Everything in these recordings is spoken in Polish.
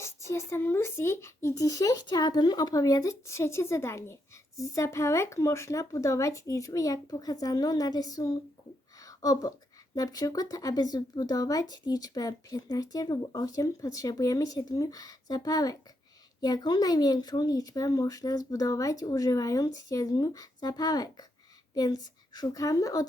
Cześć, jestem Lucy i dzisiaj chciałabym opowiedzieć trzecie zadanie. Z zapałek można budować liczby, jak pokazano na rysunku obok. Na przykład, aby zbudować liczbę 15 lub 8, potrzebujemy 7 zapałek. Jaką największą liczbę można zbudować używając 7 zapałek? Więc szukamy od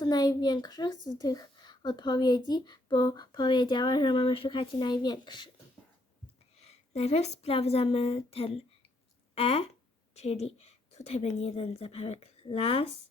największych z tych odpowiedzi, bo powiedziała, że mamy szukać największych. Najpierw sprawdzamy ten E, czyli tutaj będzie jeden zapałek. Raz,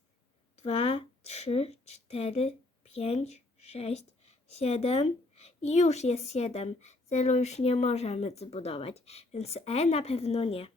dwa, trzy, cztery, pięć, sześć, siedem i już jest siedem. Zero już nie możemy zbudować, więc E na pewno nie.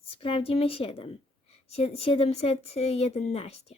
Sprawdzimy siedem. Sie- 711.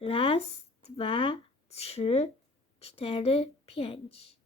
Raz, dwa, trzy, cztery, pięć.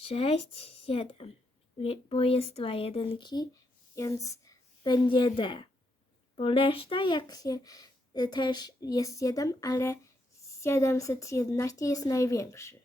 6, 7, bo jest dwa jedynki, więc będzie D. Bo reszta jak się y, też jest 7, ale 711 jest największy.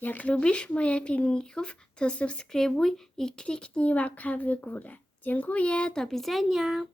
Jak lubisz moje filmików, to subskrybuj i kliknij łapkę w górę. Dziękuję, do widzenia.